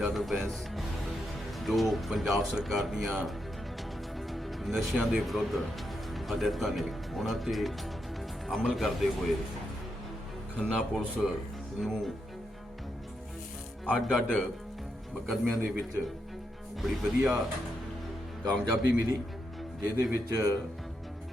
ਜਾਦਵ ਬੈਂਸ ਜੋ ਪੰਜਾਬ ਸਰਕਾਰ ਦੀਆਂ ਨਸ਼ਿਆਂ ਦੇ ਵਿਰੁੱਧ ਹਦਾਇਤਾਂ ਨੇ, ਉਹਨਾਂ ਤੇ ਅਮਲ ਕਰਦੇ ਹੋਏ ਖੰਨਾ ਪੁਲਿਸ ਨੂੰ ਅੱਡ-ਅੱਡ ਮੁਕੱਦਮਿਆਂ ਦੇ ਵਿੱਚ ਬੜੀ ਵਧੀਆ ਕਾਮਯਾਬੀ ਮਿਲੀ, ਜਿਹਦੇ ਵਿੱਚ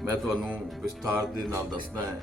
ਮੈਂ ਤੁਹਾਨੂੰ ਵਿਸਥਾਰ ਦੇ ਨਾਲ ਦੱਸਦਾ ਹਾਂ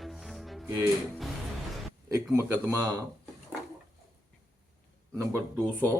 ਕਿ ਇੱਕ ਮੁਕੱਦਮਾ ਨੰਬਰ 200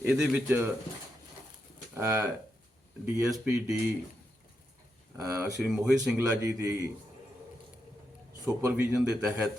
ਇਹਦੇ ਵਿੱਚ ਡੀਐਸਪੀ ਡੀ ਸ਼੍ਰੀ ਮੋਹਿਤ ਸਿੰਘਲਾ ਜੀ ਦੀ ਸੁਪਰਵਿਜ਼ਨ ਦੇ ਤਹਿਤ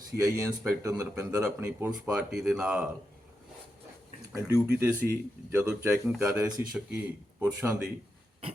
ਸੀਆਈਏ ਇੰਸਪੈਕਟਰ ਨਰਪਿੰਦਰ ਆਪਣੀ ਪੁਲਿਸ ਪਾਰਟੀ ਦੇ ਨਾਲ ਡਿਊਟੀ ਤੇ ਸੀ। ਜਦੋਂ ਚੈਕਿੰਗ ਕਰ ਰਹੇ ਸੀ ਸ਼ੱਕੀ ਪੁਰਸ਼ਾਂ ਦੀ,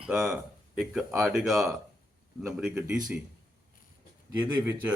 ਤਾਂ ਇੱਕ ਆਡਿਗਾ ਨੰਬਰੀ ਗੱਡੀ ਸੀ, ਜਿਹਦੇ ਵਿੱਚ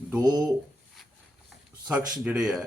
ਦੋ ਸ਼ਖਸ ਜਿਹੜੇ ਆ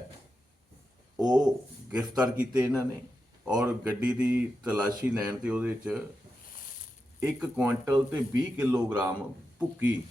ਉਹ ਗ੍ਰਿਫਤਾਰ ਕੀਤੇ ਇਹਨਾਂ ਨੇ ਔਰ ਗੱਡੀ ਦੀ ਤਲਾਸ਼ੀ ਲੈਣ ਤੇ ਉਹਦੇ ਵਿੱਚ 1 ਕੁਆਂਟਲ ਤੇ 20 ਕਿਲੋਗ੍ਰਾਮ ਭੁੱਕੀ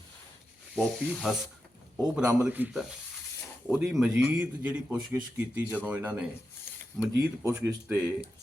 ਪੋਪੀ ਹਸਕ ਉਹ ਬਰਾਮਦ ਕੀਤਾ। ਉਹਦੀ ਮਜੀਦ ਜਿਹੜੀ ਪੁੱਛਗਿੱਛ ਕੀਤੀ ਜਦੋਂ ਇਹਨਾਂ ਨੇ, ਮਜੀਦ ਪੁੱਛਗਿੱਛ ਤੇ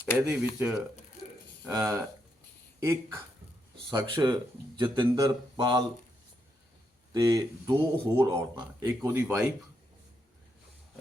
ਇਹਦੇ ਵਿੱਚ ਇੱਕ ਸ਼ਖਸ ਜਤਿੰਦਰ ਪਾਲ ਤੇ ਦੋ ਹੋਰ ਔਰਤਾਂ, ਇੱਕ ਉਹਦੀ ਵਾਈਫ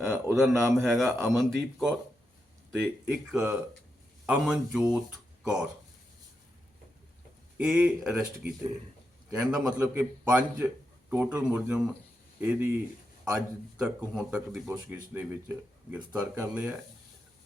ਉਹਦਾ ਨਾਮ ਹੈਗਾ ਅਮਨਦੀਪ ਕੌਰ ਤੇ ਇੱਕ ਅਮਨਜੋਤ ਕੌਰ। ਇਹ ਅਰੈਸਟ ਕੀਤੇ ਕਹਿਣ ਦਾ ਮਤਲਬ ਕਿ ਪੰਜ ਟੋਟਲ ਮੁਲਜ਼ਮ ਇਹਦੀ ਅੱਜ ਤੱਕ, ਹੁਣ ਤੱਕ ਦੀ ਪੁੱਛਗਿੱਛ ਦੇ ਵਿੱਚ ਗ੍ਰਿਫਤਾਰ ਕਰ ਲਿਆ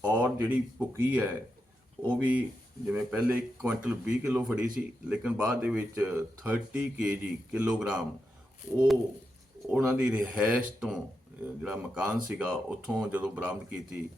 ਔਰ ਜਿਹੜੀ ਭੁੱਕੀ ਹੈ, ਉਹ ਵੀ ਜਿਵੇਂ ਪਹਿਲੇ 1 ਕੁਇੰਟਲ 20 ਕਿਲੋ ਫੜੀ ਸੀ, ਲੇਕਿਨ ਬਾਅਦ ਦੇ ਵਿੱਚ 30 ਕੇਜੀ ਕਿਲੋਗ੍ਰਾਮ ਉਹ ਉਹਨਾਂ ਦੀ ਰਿਹਾਇਸ਼ ਤੋਂ ਜਿਹੜਾ ਮਕਾਨ ਸੀਗਾ ਉੱਥੋਂ ਜਦੋਂ ਬਰਾਮਦ ਕੀਤੀ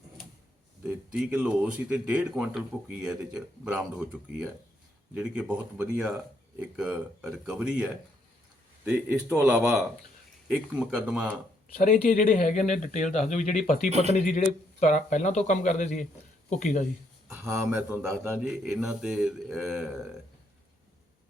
ਤੇ 30 ਕਿਲੋ ਸੀ ਤੇ 1.5 ਕੁਇੰਟਲ ਭੁੱਕੀ ਹੈ ਇਹਦੇ ਚ ਬਰਾਮਦ ਹੋ ਚੁੱਕੀ ਹੈ ਜਿਹੜੀ ਕਿ ਬਹੁਤ ਵਧੀਆ ਇੱਕ ਰਿਕਵਰੀ ਹੈ। ਤੇ ਇਸ ਤੋਂ ਇਲਾਵਾ ਇੱਕ ਮੁਕੱਦਮਾ ਸਰ ਇਹ 'ਚ ਜਿਹੜੇ ਹੈਗੇ ਨੇ ਡਿਟੇਲ ਦੱਸ ਦਿਓ ਵੀ ਜਿਹੜੀ ਪਤੀ ਪਤਨੀ ਸੀ ਜਿਹੜੇ ਪਹਿ- ਪਹਿਲਾਂ ਤੋਂ ਕੰਮ ਕਰਦੇ ਸੀ ਭੁੱਕੀ ਦਾ ਜੀ। ਹਾਂ ਮੈਂ ਤੁਹਾਨੂੰ ਦੱਸਦਾ ਜੀ ਇਹਨਾਂ ਤੇ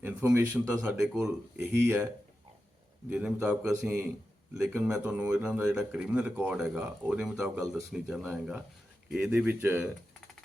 ਇਨਫੋਰਮੇਸ਼ਨ ਤਾਂ ਸਾਡੇ ਕੋਲ ਇਹੀ ਹੈ ਜਿਹਦੇ ਮੁਤਾਬਕ ਅਸੀਂ ਲੇਕਿਨ ਮੈਂ ਤੁਹਾਨੂੰ ਇਹਨਾਂ ਦਾ ਜਿਹੜਾ ਕ੍ਰਿਮੀਨਲ ਰਿਕਾਰਡ ਹੈਗਾ, ਉਹਦੇ ਮੁਤਾਬਕ ਗੱਲ ਦੱਸਣੀ ਚਾਹੁੰਦਾ ਹੈਗਾ ਕਿ ਇਹਦੇ ਵਿੱਚ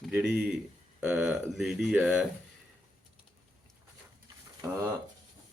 ਜਿਹੜੀ ਲੇਡੀ ਹੈ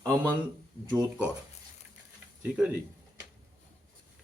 ਅਮਨ ਜੋਤ ਕੌਰ। ਠੀਕ ਹੈ ਜੀ?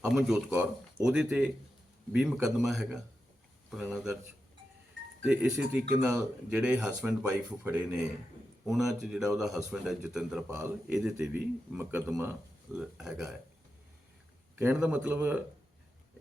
ਅਮਨਜੋਤ ਕੌਰ, ਉਹਦੇ ਤੇ ਵੀ ਮੁਕੱਦਮਾ ਹੈਗਾ, ਪੁਰਾਣਾ ਦਰਜ। ਤੇ ਇਸੇ ਤਰੀਕੇ ਨਾਲ ਜਿਹੜੇ ਹਸਬੰਡ ਵਾਈਫ ਫੜੇ ਨੇ, ਉਹਨਾਂ 'ਚ ਜਿਹੜਾ ਉਹਦਾ ਹਸਬੰਡ ਹੈ ਜਤਿੰਦਰਪਾਲ, ਇਹਦੇ ਤੇ ਵੀ ਮੁਕੱਦਮਾ ਹੈਗਾ ਹੈ। ਕਹਿਣ ਦਾ ਮਤਲਬ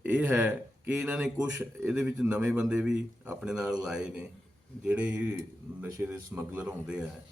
ਇਹ ਹੈ ਕਿ ਇਹਨਾਂ ਨੇ ਕੁਝ ਇਹਦੇ ਵਿੱਚ ਨਵੇਂ ਬੰਦੇ ਵੀ ਆਪਣੇ ਨਾਲ ਲਾਏ ਨੇ ਜਿਹੜੇ ਨਸ਼ੇ ਦੇ ਸਮਗਲਰ ਹੁੰਦੇ ਆ।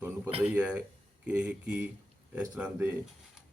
ਤੁਹਾਨੂੰ ਪਤਾ ਹੀ ਹੈ ਕਿ ਇਹ ਕੀ ਇਸ ਤਰ੍ਹਾਂ ਦੇ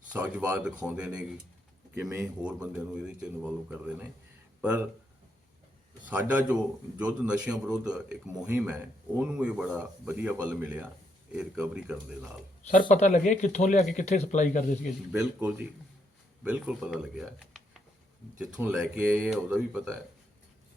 ਸੌਜਵਾਦ ਦਿਖਾਉਂਦੇ ਨੇ ਕਿਵੇਂ ਹੋਰ ਬੰਦਿਆਂ ਨੂੰ ਇਹਦੇ ਚ ਇਨਵੋਲਵ ਕਰਦੇ ਨੇ। ਪਰ ਸਾਡਾ ਜੋ ਯੁੱਧ ਨਸ਼ਿਆਂ ਵਿਰੁੱਧ ਇੱਕ ਮੁਹਿੰਮ ਹੈ ਉਹਨੂੰ ਇਹ ਬੜਾ ਵਧੀਆ ਬਲ ਮਿਲਿਆ ਇਹ ਰਿਕਵਰੀ ਕਰਨ ਦੇ ਨਾਲ। ਸਰ ਪਤਾ ਲੱਗਿਆ ਕਿੱਥੋਂ ਲਿਆ ਕੇ ਕਿੱਥੇ ਸਪਲਾਈ ਕਰਦੇ ਸੀਗੇ ਜੀ? ਬਿਲਕੁਲ ਜੀ। ਬਿਲਕੁਲ ਪਤਾ ਲੱਗਿਆ। ਜਿੱਥੋਂ ਲੈ ਕੇ ਆਏ ਆ ਉਹਦਾ ਵੀ ਪਤਾ ਹੈ।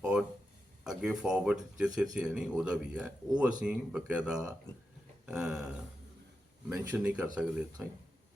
ਔਰ ਅੱਗੇ ਫਾਰਵਰਡ ਜਿਸੇ ਸੇ ਨਹੀਂ ਉਹਦਾ ਵੀ ਹੈ। ਉਹ ਅਸੀਂ ਬਕਾਇਦਾ ਮੈਂਸ਼ਨ ਨਹੀਂ ਕਰ ਸਕਦੇ ਇੱਥੇ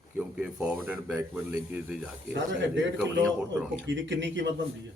ਕਿਉਂਕਿ ਫਾਰਵਰਡ ਐਂਡ ਬੈਕਵਰਡ ਲਿੰਕੇਜ ਤੇ ਜਾ ਕੇ ਸਰ ਕਿਲੋ ਭੁੱਕੀ ਦੀ ਕਿੰਨੀ ਕੀਮਤ ਬਣਦੀ ਹੈ?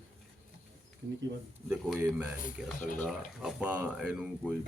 ਕਿੰਨੀ ਕੀਮਤ ਦੇਖੋ ਇਹ ਮੈਂ ਨਹੀਂ ਕਹਿ ਸਕਦਾ। ਆਪਾਂ ਇਹਨੂੰ ਕੋਈ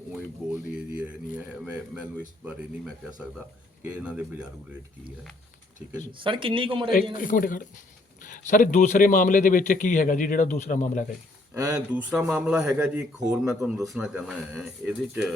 ਉਹੀ ਬੋਲ ਦਈਏ ਜੀ ਇਹ ਨਹੀਂ ਹੈ। ਮੈਂ ਮੈਨੂੰ ਇਸ ਬਾਰੇ ਨਹੀਂ ਮੈਂ ਕਹਿ ਸਕਦਾ ਕਿ ਇਹਨਾਂ ਦੇ ਬਾਜ਼ਾਰੂ ਰੇਟ ਕੀ ਹੈ। ਠੀਕ ਹੈ ਜੀ। ਸਰ ਕਿੰਨੀ ਕੁ ਉਮਰ ਹੈ ਜੀ ਇੱਕ ਇਹਨਾਂ ਦੀ? ਇੱਕ ਮਿੰਟ ਖੜ। ਸਰ ਇਹ ਦੂਸਰੇ ਮਾਮਲੇ ਦੇ ਵਿੱਚ ਕੀ ਹੈਗਾ ਜੀ ਜਿਹੜਾ ਦੂਸਰਾ ਮਾਮਲਾ ਹੈਗਾ ਜੀ? ਦੂਸਰਾ ਮਾਮਲਾ ਹੈਗਾ ਜੀ ਇੱਕ ਹੋਰ ਮੈਂ ਤੁਹਾਨੂੰ ਦੱਸਣਾ ਚਾਹਨਾ ਹੈ। ਇਹਦੇ ਚ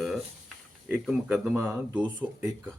ਇੱਕ ਮੁਕੱਦਮਾ 201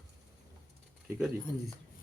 ਠੀਕ ਹੈ ਜੀ?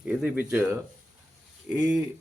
ਇਹਦੇ ਵਿੱਚ ਇਹ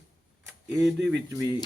ਇਹਦੇ ਵਿੱਚ ਵੀ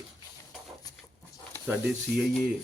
ਸਾਡੇ ਸੀਆਈਏ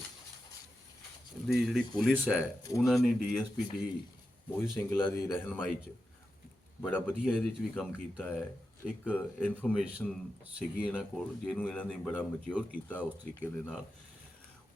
ਦੀ ਜਿਹੜੀ ਪੁਲਿਸ ਹੈ ਉਹਨਾਂ ਨੇ ਡੀਐਸਪੀ ਦੀ ਮੋਹਿਤ ਸਿੰਘਲਾ ਦੀ ਰਹਿਨਮਾਈ ਚ ਬੜਾ ਵਧੀਆ ਇਹਦੇ ਚ ਵੀ ਕੰਮ ਕੀਤਾ ਹੈ। ਇੱਕ ਇਨਫੋਰਮੇਸ਼ਨ ਸੀਗੀ ਇਹਨਾਂ ਕੋਲ ਜਿਹਨੂੰ ਇਹਨਾਂ ਨੇ ਬੜਾ ਮੈਚੁਰ ਕੀਤਾ ਉਸ ਤਰੀਕੇ ਦੇ ਨਾਲ।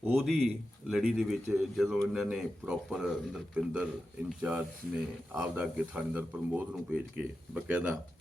ਉਹਦੀ ਲੜੀ ਦੇ ਵਿੱਚ ਜਦੋਂ ਇਹਨਾਂ ਨੇ ਪ੍ਰੋਪਰ ਨਰਪਿੰਦਰ ਇੰਚਾਰਜ ਨੇ ਆਪਦਾ ਅੱਗੇ ਥਾਣੇਦਾਰ ਪ੍ਰਮੋਦ ਨੂੰ ਭੇਜ ਕੇ ਬਕਾਇਦਾ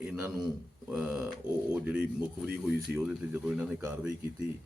ਇਹਨਾਂ ਨੂੰ ਉਹ ਉਹ ਜਿਹੜੀ ਮੁਖਬਰੀ ਹੋਈ ਸੀ ਉਹਦੇ ਤੇ ਜਦੋਂ ਇਹਨਾਂ ਨੇ ਕਾਰਵਾਈ ਕੀਤੀ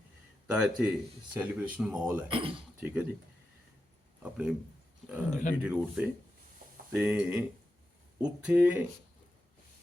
ਤਾਂ ਇੱਥੇ ਸੈਲੀਬ੍ਰੇਸ਼ਨ ਮਾਹੌਲ ਹੈ। ਠੀਕ ਹੈ ਜੀ। ਆਪਣੇ ਡੀਟੀ ਰੋਡ ਤੇ। ਤੇ ਉੱਥੇ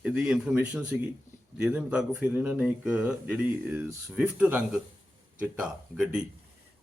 ਇਹਦੀ ਇਨਫੋਰਮੇਸ਼ਨ ਸੀਗੀ ਜਿਹਦੇ ਮੁਤਾਬਕ ਫਿਰ ਇਹਨਾਂ ਨੇ ਇੱਕ ਜਿਹੜੀ ਸਵਿਫਟ ਰੰਗ ਚਿੱਟਾ ਗੱਡੀ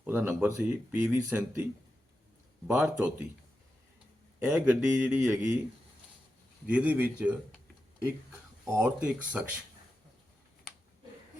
ਉਹਦਾ ਨੰਬਰ ਸੀ PV 37 6234 ਇਹ ਗੱਡੀ ਜਿਹੜੀ ਹੈਗੀ ਜਿਹਦੇ ਵਿੱਚ ਇੱਕ ਔਰਤ ਤੇ ਇੱਕ ਸ਼ਖਸ।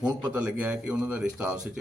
ਹੁਣ ਪਤਾ ਲੱਗਿਆ ਹੈ ਕਿ ਉਹਨਾਂ ਦਾ ਰਿਸ਼ਤਾ ਆਪਸ ਵਿੱਚ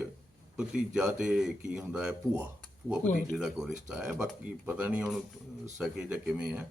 ਭਤੀਜਾ ਤੇ ਕੀ ਹੁੰਦਾ ਹੈ ਭੂਆ ਭੂਆ। ਭਤੀਜੇ ਦਾ ਕੋਈ ਰਿਸ਼ਤਾ ਹੈ ਬਾਕੀ ਪਤਾ ਨਹੀਂ ਹੁਣ ਸਕੇ ਜਾਂ ਕਿਵੇਂ ਹੈ।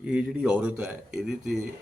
ਇਹ ਜਿਹੜੀ ਔਰਤ ਹੈ ਇਹਦੇ ਤੇ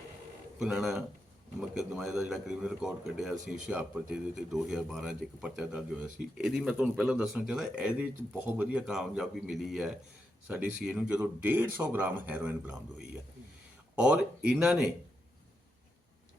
ਪੁਰਾਣਾ ਮੁਕੱਦਮਾ ਇਹਦਾ ਜਿਹੜਾ ਕ੍ਰਿਮੀਨਲ ਰਿਕਾਰਡ ਕੱਢਿਆ ਸੀ ਹੁਸ਼ਿਆਰਪੁਰ ਦੇ ਇਹਦੇ ਤੇ 2012 'ਚ ਇੱਕ ਪਰਚਾ ਦਰਜ ਹੋਇਆ ਸੀ। ਇਹਦੀ ਮੈਂ ਤੁਹਾਨੂੰ ਪਹਿਲਾਂ ਦੱਸਣਾ ਚਾਹੁੰਦਾ, ਇਹਦੇ 'ਚ ਬਹੁਤ ਵਧੀਆ ਕਾਮਯਾਬੀ ਮਿਲੀ ਹੈ। ਸਾਡੀ ਸੀਏ ਨੂੰ ਜਦੋਂ 150 ਗ੍ਰਾਮ ਹੈਰੋਇਨ ਬਰਾਮਦ ਹੋਈ ਹੈ। ਔਰ ਇਹਨਾਂ ਨੇ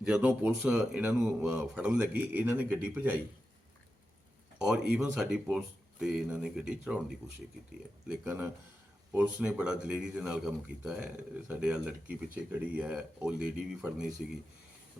ਜਦੋਂ ਪੁਲਿਸ ਇਹਨਾਂ ਨੂੰ ਫੜਨ ਲੱਗੀ, ਇਹਨਾਂ ਨੇ ਗੱਡੀ ਭਜਾਈ। ਔਰ ਈਵਨ ਸਾਡੀ ਪੁਲਿਸ ਤੇ ਇਹਨਾਂ ਨੇ ਗੱਡੀ ਚੜਾਉਣ ਦੀ ਕੋਸ਼ਿਸ਼ ਕੀਤੀ ਹੈ। ਲੇਕਿਨ ਪੁਲਿਸ ਨੇ ਬੜਾ ਦਲੇਰੀ ਦੇ ਨਾਲ ਕੰਮ ਕੀਤਾ ਹੈ। ਸਾਡੇ ਆ ਲੜਕੀ ਪਿੱਛੇ ਖੜੀ ਹੈ। ਉਹ ਲੇਡੀ ਵੀ ਫੜਨੀ ਸੀਗੀ।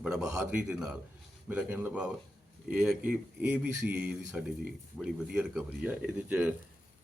ਬੜਾ ਬਹਾਦਰੀ ਦੇ ਨਾਲ। ਮੇਰਾ ਕਹਿਣ ਦਾ ਭਾਵ ਇਹ ਹੈ ਕਿ ਏਬੀਸੀ ਦੀ ਸਾਡੇ ਦੀ ਬੜੀ ਵਧੀਆ ਰਿਕਵਰੀ ਹੈ ਇਹਦੇ ਚ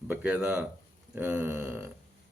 ਬਕਾਇਦਾ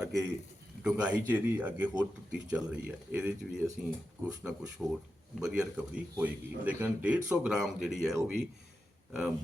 ਅੱਗੇ ਡੁੰਗਾਈ ਚ ਇਹਦੀ ਅੱਗੇ ਹੋਰ ਤਫਤੀਸ਼ ਚੱਲ ਰਹੀ ਹੈ। ਇਹਦੇ ਚ ਵੀ ਅਸੀਂ ਕੁਛ ਨਾ ਕੁਛ ਹੋਰ ਵਧੀਆ ਰਿਕਵਰੀ ਹੋਏਗੀ। ਲੇਕਿਨ 150 ਗ੍ਰਾਮ ਜਿਹੜੀ ਹੈ ਉਹ ਵੀ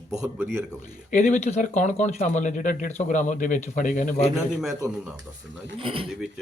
ਬਹੁਤ ਵਧੀਆ ਰਿਕਵਰੀ ਹੈ। ਇਹਦੇ ਵਿੱਚ ਸਰ ਕੌਣ-ਕੌਣ ਸ਼ਾਮਲ ਨੇ? ਜਿਹੜਾ 150 ਗ੍ਰਾਮ ਦੇ ਵਿੱਚ ਫੜੇ ਗਏ ਨੇ ਬਾਅਦ ਇਹਨਾਂ ਵਿੱਚ ਦੇ ਮੈਂ ਤੁਹਾਨੂੰ ਨਾਮ ਦੱਸ ਦਿੰਦਾ ਜੀ। ਇਹਦੇ ਵਿੱਚ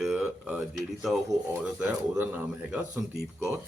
ਜਿਹੜੀ ਤਾਂ ਉਹ ਔਰਤ ਹੈ ਉਹਦਾ ਨਾਮ ਹੈਗਾ ਸੰਦੀਪ ਕੌਰ।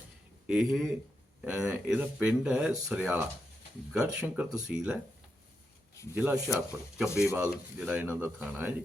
ਇਹ ਇਹਦਾ ਪਿੰਡ ਹੈ ਸਰਿਆਲਾ। ਗੜਸ਼ੰਕਰ ਤਹਿਸੀਲ ਹੈ ਜ਼ਿਲ੍ਹਾ ਹੁਸ਼ਿਆਰਪੁਰ ਚੱਬੇਵਾਲ ਜਿਹੜਾ ਇਹਨਾਂ ਦਾ ਥਾਣਾ ਹੈ ਜੀ।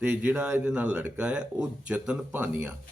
ਤੇ ਜਿਹੜਾ ਇਹਦੇ ਨਾਲ ਲੜਕਾ ਹੈ ਉਹ ਜਤਨ ਭਾਨੀਆ।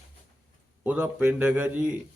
ਉਹਦਾ ਪਿੰਡ ਹੈਗਾ ਜੀ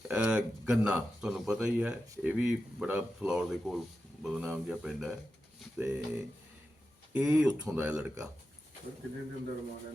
ਗੰਨਾ। ਤੁਹਾਨੂੰ ਪਤਾ ਹੀ ਹੈ ਇਹ ਵੀ ਬੜਾ ਫਲੋਰ ਦੇ ਕੋਲ ਬਦਨਾਮ ਜਿਹਾ ਪਿੰਡ ਹੈ ਤੇ ਇਹ ਉੱਥੋਂ ਦਾ ਹੈ ਲੜਕਾ। ਕਿੰਨੇ ਦਿਨ ਦਾ ਰਿਮਾਂਡ ਹੈ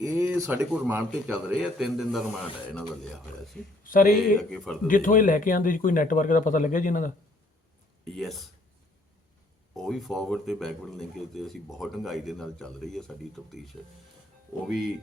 ਇਹ ਸਾਡੇ ਕੋਲ ਰਿਮਾਂਡ ਤੇ ਚੱਲ ਰਹੇ ਆ ਤਿੰਨ ਦਿਨ ਦਾ ਰਿਮਾਂਡ ਹੈ ਇਹਨਾਂ ਦਾ ਲਿਆ ਹੋਇਆ ਸੀ। ਸਰ ਇਹ ਅੱਗੇ further ਜਿੱਥੋਂ ਇਹ ਲੈ ਕੇ ਆਂਦੇ ਸੀ ਕੋਈ ਨੈਟਵਰਕ ਦਾ ਪਤਾ ਲੱਗਿਆ ਜੀ ਇਹਨਾਂ ਦਾ? ਯੈਸ ਉਹ ਵੀ ਫਾਰਵਰਡ ਤੇ ਬੈਕਵਰਡ ਲਿੰਕੇਜ ਤੇ ਅਸੀਂ ਬਹੁਤ ਢੰਗਾਈ ਦੇ ਨਾਲ ਚੱਲ ਰਹੀ ਹੈ ਸਾਡੀ ਤਫਤੀਸ਼। ਉਹ ਵੀ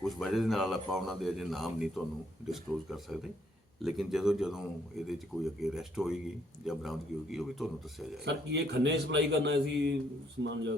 ਕੁਝ ਵਜ੍ਹਾ ਦੇ ਨਾਲ ਆਪਾਂ ਉਹਨਾਂ ਦੇ ਅਜੇ ਨਾਮ ਨਹੀਂ ਤੁਹਾਨੂੰ ਡਿਸਕਲੋਜ਼ ਕਰ ਸਕਦੇ। ਲੇਕਿਨ ਜਦੋਂ ਜਦੋਂ ਇਹਦੇ 'ਚ ਕੋਈ ਅੱਗੇ ਅਰੈਸਟ ਹੋਏਗੀ ਜਾਂ ਬਰਾਮਦਗੀ ਹੋਏਗੀ ਉਹ ਵੀ ਤੁਹਾਨੂੰ ਦੱਸਿਆ ਜਾਏਗਾ। ਸਰ ਕੀ ਇਹ ਖੰਨੇ ਸਪਲਾਈ ਕਰਨਾ ਸੀ ਸਮਾਨ ਜਾਂ?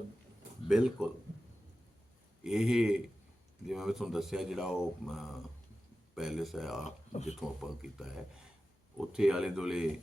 ਬਿਲਕੁਲ। ਇਹ ਜਿਵੇਂ ਮੈਂ ਤੁਹਾਨੂੰ ਦੱਸਿਆ ਜਿਹੜਾ ਉਹ ਪੈਲੇਸ ਹੈ ਆ ਜਿੱਥੋਂ ਆਪਾਂ ਕੀਤਾ ਹੈ ਉੱਥੇ ਆਲੇ ਦੋਲੇ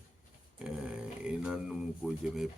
ਇਹਨਾਂ ਨੂੰ ਕੋਈ ਜਿਵੇਂ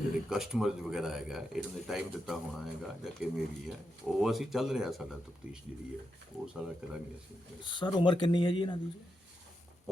ਜਿਹੜੇ ਕਸਟਮਰਸ ਵਗੈਰਾ ਹੈਗਾ ਇਹਨਾਂ ਨੇ ਟਾਈਮ ਦਿੱਤਾ ਹੋਣਾ ਹੈਗਾ ਜਾਂ ਕਿਵੇਂ ਵੀ ਹੈ ਉਹ ਅਸੀਂ ਚੱਲ ਰਿਹਾ ਸਾਡਾ ਤਫਤੀਸ਼ ਜਿਹੜੀ ਹੈ ਉਹ ਸਾਰਾ ਕਰਾਂਗੇ ਅਸੀਂ। ਸਰ ਉਮਰ ਕਿੰਨੀ ਹੈ ਜੀ ਇਹਨਾਂ ਦੀ?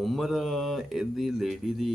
ਉਮਰ ਇਹਦੀ ਲੇਡੀ ਦੀ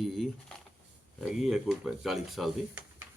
ਹੈਗੀ ਹੈ ਕੋਈ 40 ਸਾਲ ਦੀ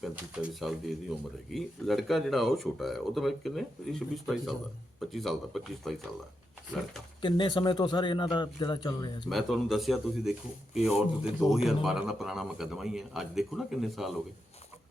35 40 ਸਾਲ ਦੀ ਇਹਦੀ ਉਮਰ ਹੈਗੀ। ਲੜਕਾ ਜਿਹੜਾ ਉਹ ਛੋਟਾ ਹੈ ਉਹ ਤਾਂ ਮੈਂ ਕਿੰਨੇ? 26 27 ਸਾਲ ਦਾ 25 ਸਾਲ ਦਾ 25 27 ਸਾਲ ਦਾ ਲੜਕਾ। ਕਿੰਨੇ ਸਮੇਂ ਤੋਂ ਸਰ ਇਹਨਾਂ ਦਾ ਜਿਹੜਾ ਚੱਲ ਰਿਹਾ ਸੀ? ਮੈਂ ਤੁਹਾਨੂੰ ਦੱਸਿਆ ਤੁਸੀਂ ਦੇਖੋ ਕਿ ਔਰਤ ਤੇ 2012 ਦਾ ਪੁਰਾਣਾ ਮੁਕੱਦਮਾ ਹੀ ਹੈ। ਅੱਜ ਦੇਖੋ ਨਾ ਕਿੰਨੇ ਸਾਲ ਹੋ ਗਏ।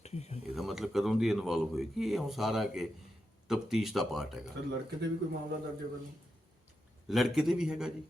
ਠੀਕ ਹੈ। ਇਹਦਾ ਮਤਲਬ ਕਦੋਂ ਦੀ ਇਨਵੋਲਵ ਹੋਏਗੀ ਇਹ ਹੁਣ ਸਾਰਾ ਕਿ ਤਫਤੀਸ਼ ਦਾ ਪਾਰਟ ਹੈਗਾ। ਸਰ ਲੜਕੇ ਤੇ ਵੀ ਕੋਈ ਮਾਮਲਾ ਦਰਜ ਹੈ ਪਹਿਲਾਂ ਲੜਕੇ ਤੇ ਵੀ ਹੈਗਾ ਜੀ।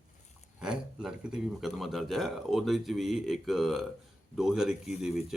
ਹੈ ਲੜਕੇ ਤੇ ਵੀ ਮੁਕੱਦਮਾ ਦਰਜ ਹੈ। ਉਹਦੇ ਵਿੱਚ ਵੀ ਇੱਕ 2021 ਦੇ ਵਿੱਚ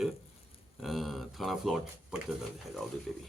ਥਾਣਾ ਫਲੋਟ ਪਰਚਾ ਦਰਜ ਹੈਗਾ ਉਹਦੇ ਤੇ ਵੀ।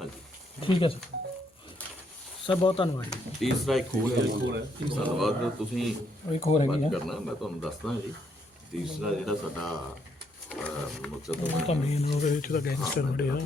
ਹਾਂਜੀ। ਠੀਕ ਹੈ ਸਰ। ਸਰ ਬਹੁਤ ਧੰਨਵਾਦ। ਜੀ ਤੀਸਰਾ ਇੱਕ ਹੋਰ ਹੈ। ਧੰਨਵਾਦ। ਤੁਸੀਂ ਇੱਕ ਹੋਰ ਹੈਗੀ ਆ ਕਰਨਾ ਮੈਂ ਤੁਹਾਨੂੰ ਦੱਸਦਾ ਜੀ। ਤੀਸਰਾ ਜਿਹੜਾ ਸਾਡਾ ਮੁਕੱਦਮਾ ਤਾਂ ਮੇਨ ਉਹਦੇ ਵਿੱਚ ਤਾਂ ਗੈਂਗਸਟਰ ਬੜੇ ਆ।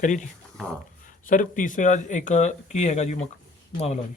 ਕਰੀ ਜੀ ਹਾਂ। ਸਰ ਤੀਸਰਾ ਇੱਕ ਕੀ ਹੈਗਾ ਜੀ ਮਾਮਲਾ ਜੀ?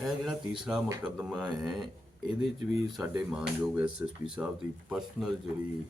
ਇਹ ਜਿਹੜਾ ਤੀਸਰਾ ਮੁਕੱਦਮਾ ਹੈ, ਇਹਦੇ ਚ ਵੀ ਸਾਡੇ ਮਾਨਯੋਗ ਐਸਐਸਪੀ ਸਾਹਿਬ ਦੀ ਪਰਸਨਲ ਜਿਹੜੀ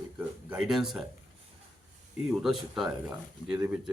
ਇੱਕ ਗਾਈਡੈਂਸ ਹੈ। ਇਹ ਉਹਦਾ ਸਿੱਟਾ ਹੈਗਾ, ਜਿਹਦੇ ਵਿੱਚ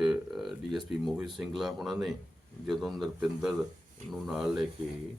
ਡੀਐਸਪੀ ਮੋਹਿਤ ਸਿੰਘਲਾ ਉਹਨਾਂ ਨੇ ਜਦੋਂ ਨਰਪਿੰਦਰ ਨੂੰ ਨਾਲ ਲੈ ਕੇ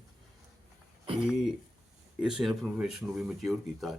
ਇਹ, ਇਸ ਇਨਫੋਰਮੇਸ਼ਨ ਨੂੰ ਵੀ ਮੈਚਿਓਰ ਕੀਤਾ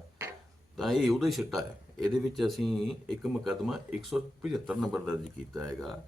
ਤਾਂ ਇਹ ਉਹਦਾ ਹੀ ਸਿੱਟਾ ਹੈ। ਇਹਦੇ ਵਿੱਚ ਅਸੀਂ ਇੱਕ ਮੁਕੱਦਮਾ 175 ਨੰਬਰ ਦਰਜ ਕੀਤਾ ਹੈਗਾ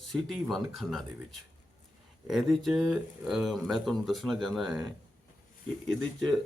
ਸਿਟੀ 1 ਖੰਨਾ ਦੇ ਵਿੱਚ। ਇਹਦੇ ਚ ਮੈਂ ਤੁਹਾਨੂੰ ਦੱਸਣਾ ਚਾਹੁੰਦਾ ਹਾਂ ਕਿ ਇਹਦੇ ਚ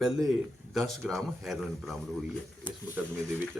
ਪਹਿਲੇ 10 ਗ੍ਰਾਮ ਹੈਰੋਇਨ ਬਰਾਮਦ ਰਹੀ ਹੈ ਇਸ ਮੁਕੱਦਮੇ ਦੇ ਵਿੱਚ।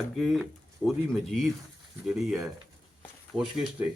ਅੱਗੇ ਉਹਦੀ ਮਜੀਦ ਜਿਹੜੀ ਹੈ, ਪੁੱਛਗਿੱਛ ਤੇ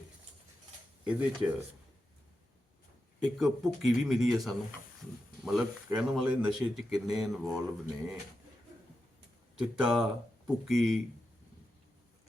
ਇਹਦੇ ਚ ਇੱਕ ਭੁੱਕੀ ਵੀ ਮਿਲੀ ਹੈ ਸਾਨੂੰ। ਮਤਲਬ ਕਹਿਣ ਵਾਲੇ ਨਸ਼ੇ 'ਚ ਕਿੰਨੇ ਇਨਵੋਲਵ ਨੇ। ਚਿੱਟਾ, ਭੁੱਕੀ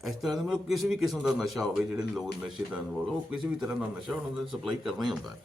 ਇਸ ਤਰ੍ਹਾਂ ਦਾ ਮਤਲਬ ਕਿਸੇ ਵੀ ਕਿਸਮ ਦਾ ਨਸ਼ਾ ਹੋਵੇ, ਜਿਹੜੇ ਲੋਕ ਨਸ਼ੇ ਦਾ ਇਨਵੋਲਵ ਉਹ ਕਿਸੇ ਵੀ ਤਰ੍ਹਾਂ ਦਾ ਨਸ਼ਾ ਉਹਨਾਂ ਦਾ ਸਪਲਾਈ ਕਰਨਾ ਹੀ ਹੁੰਦਾ।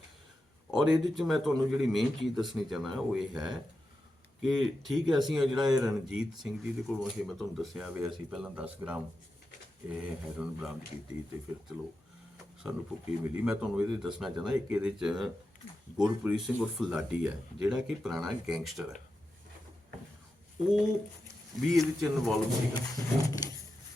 ਔਰ ਇਹਦੇ 'ਚ ਮੈਂ ਤੁਹਾਨੂੰ ਜਿਹੜੀ ਮੇਨ ਚੀਜ਼ ਦੱਸਣੀ ਚਾਹੁੰਦਾ ਉਹ ਇਹ ਹੈ ਕਿ ਠੀਕ ਹੈ, ਅਸੀਂ ਜਿਹੜਾ ਇਹ ਰਣਜੀਤ ਸਿੰਘ ਜੀ ਦੇ ਕੋਲੋਂ ਅਸੀਂ, ਮੈਂ ਤੁਹਾਨੂੰ ਦੱਸਿਆ ਵੀ ਅਸੀਂ ਪਹਿਲਾਂ 10 ਗ੍ਰਾਮ ਇਹ ਹੈਰੋਇਨ ਬਰਾਮਦ ਕੀਤੀ ਤੇ ਫਿਰ ਚਲੋ ਸਾਨੂੰ ਭੁੱਕੀ ਮਿਲੀ। ਮੈਂ ਤੁਹਾਨੂੰ ਇਹਦੇ ਦੱਸਣਾ ਚਾਹੁੰਦਾ, ਇੱਕ ਇਹਦੇ 'ਚ ਗੁਰਪ੍ਰੀਤ ਸਿੰਘ ਉਰਫ ਲਾਡੀ ਹੈ, ਜਿਹੜਾ ਕਿ ਪੁਰਾਣਾ ਗੈਂਗਸਟਰ ਹੈ। ਉਹ ਵੀ ਇਹਦੇ ਚ ਇਨਵੋਲਵ ਸੀਗਾ।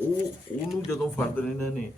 ਉਹ, ਉਹਨੂੰ ਜਦੋਂ ਫੜਦੇ ਨੇ ਇਹਨਾਂ ਨੇ,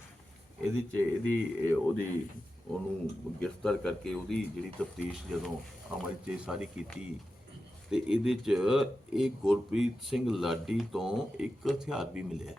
ਇਹਦੇ ਚ, ਇਹਦੀ, ਇਹ ਉਹਦੀ, ਉਹਨੂੰ ਗ੍ਰਿਫਤਾਰ ਕਰਕੇ ਉਹਦੀ ਜਿਹੜੀ ਤਫਤੀਸ਼ ਜਦੋਂ ਅਮਲ 'ਚ ਸਾਰੀ ਕੀਤੀ, ਤੇ ਇਹਦੇ ਚ ਇਹ ਗੁਰਪ੍ਰੀਤ ਸਿੰਘ ਲਾਡੀ ਤੋਂ ਇੱਕ ਹਥਿਆਰ ਵੀ ਮਿਲਿਆ।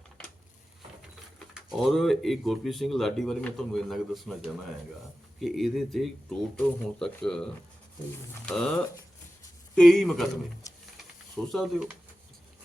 ਔਰ ਇਹ ਗੁਰਪ੍ਰੀਤ ਸਿੰਘ ਲਾਡੀ ਬਾਰੇ ਮੈਂ ਤੁਹਾਨੂੰ ਇੰਨਾ ਕੁ ਦੱਸਣਾ ਚਾਹੁੰਦਾ ਹੈਗਾ ਕਿ ਇਹਦੇ ਤੇ ਟੋਟਲ ਹੁਣ ਤੱਕ ਅ 23 ਮੁਕੱਦਮੇ। ਸੋਚ ਸਕਦੇ ਹੋ?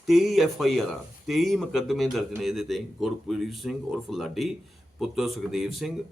23 ਐਫ ਆਈ ਆਰਾਂ 23 ਮੁਕੱਦਮੇ ਦਰਜ ਨੇ ਇਹਦੇ ਤੇ, ਗੁਰਪ੍ਰੀਤ ਸਿੰਘ ਉਰਫ ਲਾਡੀ, ਪੁੱਤਰ ਸੁਖਦੇਵ ਸਿੰਘ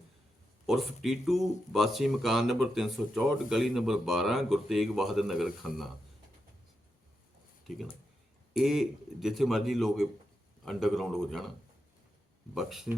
ਉਰਫ ਟੀਟੂ, ਵਾਸੀ ਮਕਾਨ ਨੰਬਰ 364 ਗਲੀ ਨੰਬਰ 12 ਗੁਰਤੇਗ ਬਹਾਦਰ ਨਗਰ ਖੰਨਾ। ਠੀਕ ਹੈ ਨਾ? ਇਹ ਜਿੱਥੇ ਮਰਜ਼ੀ ਲੋਕ ਅੰਡਰਗਰਾਉਂਡ ਹੋ ਜਾਣ, ਬਖਸ਼ੇ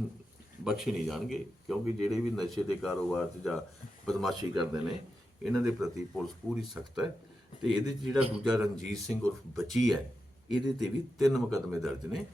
ਬਖਸ਼ੇ ਨਹੀਂ ਜਾਣਗੇ, ਕਿਉਂਕਿ ਜਿਹੜੇ ਵੀ ਨਸ਼ੇ ਦੇ ਕਾਰੋਬਾਰ 'ਚ ਜਾਂ ਬਦਮਾਸ਼ੀ ਕਰਦੇ ਨੇ, ਇਹਨਾਂ ਦੇ ਪ੍ਰਤੀ ਪੁਲਿਸ ਪੂਰੀ ਸਖਤ ਹੈ ਤੇ ਇਹਦੇ 'ਚ ਜਿਹੜਾ ਦੂਜਾ ਰਣਜੀਤ ਸਿੰਘ ਉਰਫ ਬੱਚੀ ਹੈ ਇਹਦੇ ਤੇ ਵੀ ਤਿੰਨ ਮੁਕੱਦਮੇ ਦਰਜ ਨੇ।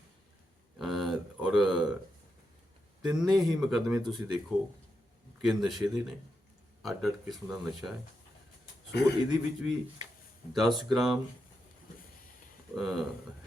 ਔਰ ਤਿੰਨੇ ਹੀ ਮੁਕੱਦਮੇ ਤੁਸੀਂ ਦੇਖੋ ਕਿ ਨਸ਼ੇ ਦੇ ਨੇ ਅੱਡ ਅੱਡ ਕਿਸਮ ਦਾ ਨਸ਼ਾ ਹੈ। ਸੋ ਇਹਦੇ ਵਿੱਚ ਵੀ 10 ਗ੍ਰਾਮ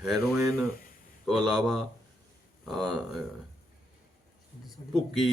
ਹੈਰੋਇਨ ਤੋਂ ਇਲਾਵਾ ਭੁੱਕੀ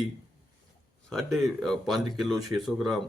ਸਾਢੇ 5 ਕਿਲੋ 600 ਗ੍ਰਾਮ,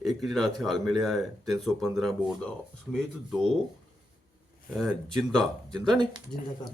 ਇੱਕ ਜਿਹੜਾ ਹਥਿਆਰ ਮਿਲਿਆ ਹੈ 315 ਬੋਰ ਦਾ। ਸਮੇਤ ਦੋ ਅਹ, ਜਿੰਦਾ ਜਿੰਦਾ ਨੇ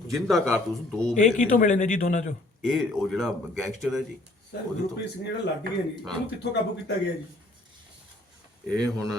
ਜਿੰਦਾ ਕਾਰਤੂਸ। ਦੋ ਇਹ ਮਿਲੇ ਕੀ। ਤੋਂ ਮਿਲੇ ਨੇ ਜੀ ਦੋਨਾਂ ਚੋਂ? ਇਹ ਉਹ ਜਿਹੜਾ ਗੈਂਗਸਟਰ ਹੈ ਜੀ ਸਰ ਉਹਦੇ ਤੋਂ। ਗੁਰਪ੍ਰੀਤ ਸਿੰਘ ਜਿਹੜਾ ਲਾਡੀ ਹੈ। ਜੀ ਇਹਨੂੰ ਕਿੱਥੋਂ ਕਾਬੂ ਕੀਤਾ ਗਿਆ ਜੀ? ਇਹ ਹੁਣ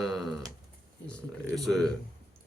ਇਸ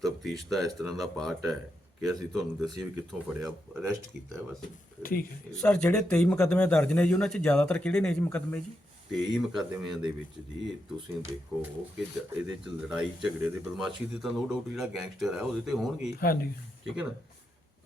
ਤਫਤੀਸ਼ ਦਾ ਇਸ ਤਰ੍ਹਾਂ ਦਾ ਪਾਰਟ ਹੈ ਕਿ ਅਸੀਂ ਤੁਹਾਨੂੰ ਦੱਸੀਏ ਵੀ ਕਿੱਥੋਂ ਫੜਿਆ ਅਰੈਸਟ ਕੀਤਾ ਹੈ ਬਸ। ਠੀਕ ਹੈ। ਸਰ ਜਿਹੜੇ 23 ਮੁਕੱਦਮੇ ਦਰਜ ਨੇ ਜੀ ਉਹਨਾਂ 'ਚ ਜ਼ਿਆਦਾਤਰ ਕਿਹੜੇ ਨੇ ਜੀ ਮੁਕੱਦਮੇ ਜੀ? 23 ਮੁਕੱਦਮਿਆਂ ਦੇ ਵਿੱਚ ਜੀ ਤੁਸੀਂ ਦੇਖੋ ਕਿ ਜ- ਇਹਦੇ ਚ ਲੜਾਈ ਝਗੜੇ ਦੇ ਬਦਮਾਸ਼ੀ ਦੇ ਤਾਂ ਨੋ ਡਾਊਟ ਜਿਹੜਾ ਗੈਂਗਸਟਰ ਹੈ ਉਹਦੇ ਤੇ ਹੋਣਗੇ ਹੀ। ਹਾਂਜੀ। ਠੀਕ ਹੈ ਨਾ?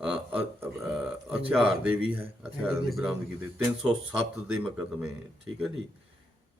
ਅ- ਅ- ਅ- ਹਥਿਆਰ ਦੇ ਵੀ ਹੈ ਹਥਿਆਰਾਂ ਦੀ ਬਰਾਮਦਗੀ ਦੇ। 307 ਦੇ ਮੁਕੱਦਮੇ ਠੀਕ ਹੈ ਜੀ?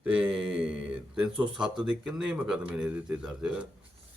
ਤੇ 307 ਦੇ ਕਿੰਨੇ ਮੁਕੱਦਮੇ ਨੇ ਇਹਦੇ ਤੇ ਦਰਜ?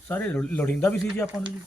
ਸਾਰੇ ਲੋ- ਲੋੜੀਂਦਾ ਵੀ ਸੀ ਜੀ ਆਪਾਂ ਨੂੰ ਜੀ।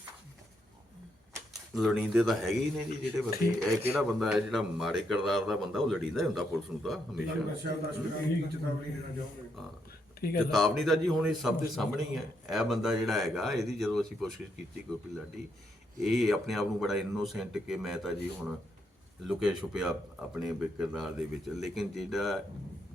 ਲੜੀਂਦੇ ਤਾਂ ਹੈਗੇ ਹੀ ਨੇ ਜੀ ਜਿਹੜੇ ਬੰਦੇ। ਇਹ ਕਿਹੜਾ ਬੰਦਾ ਹੈ ਜਿਹੜਾ ਮਾੜੇ ਕਿਰਦਾਰ ਦਾ ਬੰਦਾ ਉਹ ਲੜੀਂਦਾ ਹੀ ਹੁੰਦਾ ਪੁਲਿਸ ਨੂੰ ਤਾਂ ਹਮੇਸ਼ਾ। ਠੀਕ ਹੈ ਚੇਤਾਵਨੀ ਤਾਂ ਜੀ ਹੁਣ ਇਹ ਸਭ ਦੇ ਸਾਹਮਣੇ ਹੀ ਹੈ। ਇਹ ਬੰਦਾ ਜਿਹੜਾ ਹੈਗਾ ਇਹਦੀ ਜਦੋਂ ਅਸੀਂ ਪੁੱਛਗਿੱਛ ਕੀਤੀ ਗੋਪੀ ਲਾਡੀ ਇਹ ਆਪਣੇ ਆਪ ਨੂੰ ਬੜਾ ਇਨੋਸੈਂਟ ਕਿ ਮੈਂ ਤਾਂ ਜੀ ਹੁਣ ਲੁਕਿਆ ਛੁਪਿਆ ਆਪਣੇ ਕਿਰਦਾਰ ਦੇ ਵਿੱਚ। ਲੇਕਿਨ ਜਿਹੜਾ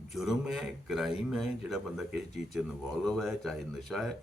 ਜੁਰਮ ਹੈ ਕ੍ਰਾਈਮ ਹੈ ਜਿਹੜਾ ਬੰਦਾ ਕਿਸੇ ਚੀਜ਼ 'ਚ ਇਨਵੋਲਵ ਹੈ ਚਾਹੇ ਨਸ਼ਾ ਹੈ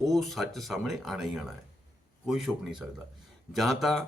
ਉਹ ਸੱਚ ਸਾਹਮਣੇ ਆਣਾ ਹੀ ਆਣਾ ਹੈ। ਕੋਈ ਛੁਪ ਨਹੀਂ ਸਕਦਾ। ਜਾਂ ਤਾਂ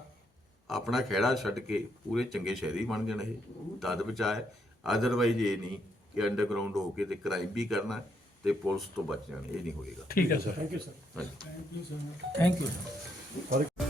ਆਪਣਾ ਖਹਿੜਾ ਛੱਡ ਕੇ ਪੂਰੇ ਚੰਗੇ ਸ਼ਹਿਰੀ ਬਣ ਜਾਣ ਇਹ ਤਦ ਬਚਾਏ ਅਦਰਵਾਈਜ਼ ਇਹ ਨਹੀਂ ਕਿ ਅੰਡਰਗਰਾਉਂਡ ਹੋ ਕੇ ਤੇ ਕ੍ਰਾਈਮ ਵੀ ਕਰਨਾ ਤੇ ਪੁਲਿਸ ਤੋਂ ਬਚ ਜਾਣ ਇਹ ਨਹੀਂ ਹੋਏਗਾ। ਠੀਕ ਹੈ ਸਰ। ਹਾਂਜੀ। ਥੈਂਕ ਯੂ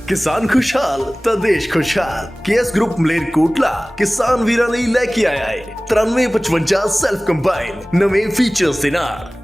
ਕਿਸਾਨ ਖੁਸ਼ਹਾਲ ਤਾਂ ਦੇਸ਼ ਖੁਸ਼ਹਾਲ ਕੇਐਸ ਗਰੁੱਪ ਮਲੇਰਕੋਟਲਾ ਕਿਸਾਨ ਵੀਰਾਂ ਲਈ ਲੈ ਕੇ ਆਇਆ ਹੈ। 9355 ਸੈਲਫ ਕੰਬਾਈਨ ਨਵੇਂ ਫੀਚਰਸ ਦੇ ਨਾਲ।